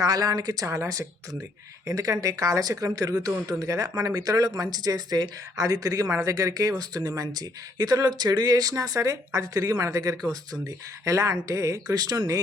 కాలానికి చాలా శక్తి ఉంది ఎందుకంటే కాలచక్రం తిరుగుతూ ఉంటుంది కదా మనం ఇతరులకు మంచి చేస్తే అది తిరిగి మన దగ్గరికే వస్తుంది మంచి. ఇతరులకు చెడు చేసినా సరే అది తిరిగి మన దగ్గరికి వస్తుంది. ఎలా అంటే కృష్ణుణ్ణి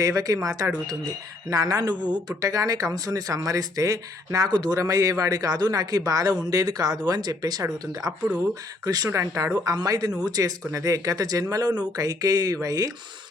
దేవకి మాత అడుగుతుంది. నాన్న నువ్వు పుట్టగానే కంసుని సమ్మరిస్తే నాకు దూరమయ్యేవాడి కాదు నాకు ఈ బాధ ఉండేది కాదు అని చెప్పేసి అడుగుతుంది. అప్పుడు కృష్ణుడు అంటాడు అమ్మాయిది నువ్వు చేసుకున్నదే. గత జన్మలో నువ్వు కైకేయివై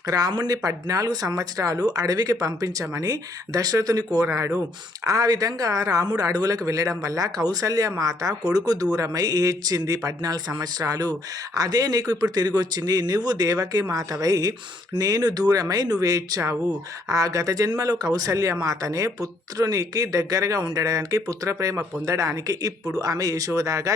రాముణ్ణి పద్నాలుగు సంవత్సరాలు అడవికి పంపించమని దశరథుని కోరాడు. ఆ విధంగా రాముడు అడవులకు వెళ్ళడం వల్ల కౌసల్య మాత కొడుకు దూరమై ఏడ్చింది పద్నాలుగు సంవత్సరాలు. అదే నీకు ఇప్పుడు తిరిగి వచ్చింది. నువ్వు దేవకి మాతవై నేను దూరమై నువ్వు ఏడ్చావు. ఆ గత జన్మలో కౌసల్య మాతనే పుత్రునికి దగ్గరగా ఉండడానికి పుత్రప్రేమ పొందడానికి ఇప్పుడు ఆమె యశోదాగా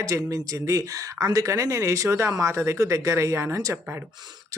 జన్మించింది. అందుకనే నేను యశోదా మాత దగ్గర దగ్గరయ్యానని చెప్పాడు.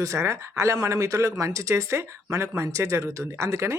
చూసారా? అలా మనం ఇతరులకు మంచి చేస్తే మనకు మంచే జరుగుతుంది. అందుకని